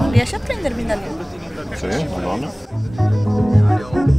Un día ya aprenderme también. Sí, bueno.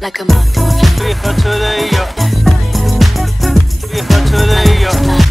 Like a moth to a flame.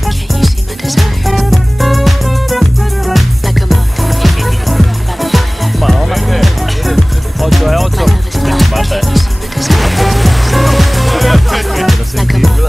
Can't you see my desire? Like a moth to a flame. By the fire. Madonna. 8 e 8. My love is blind. Vabbè. Can't you my desire? Like a moth to a flame.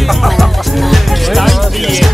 flame Con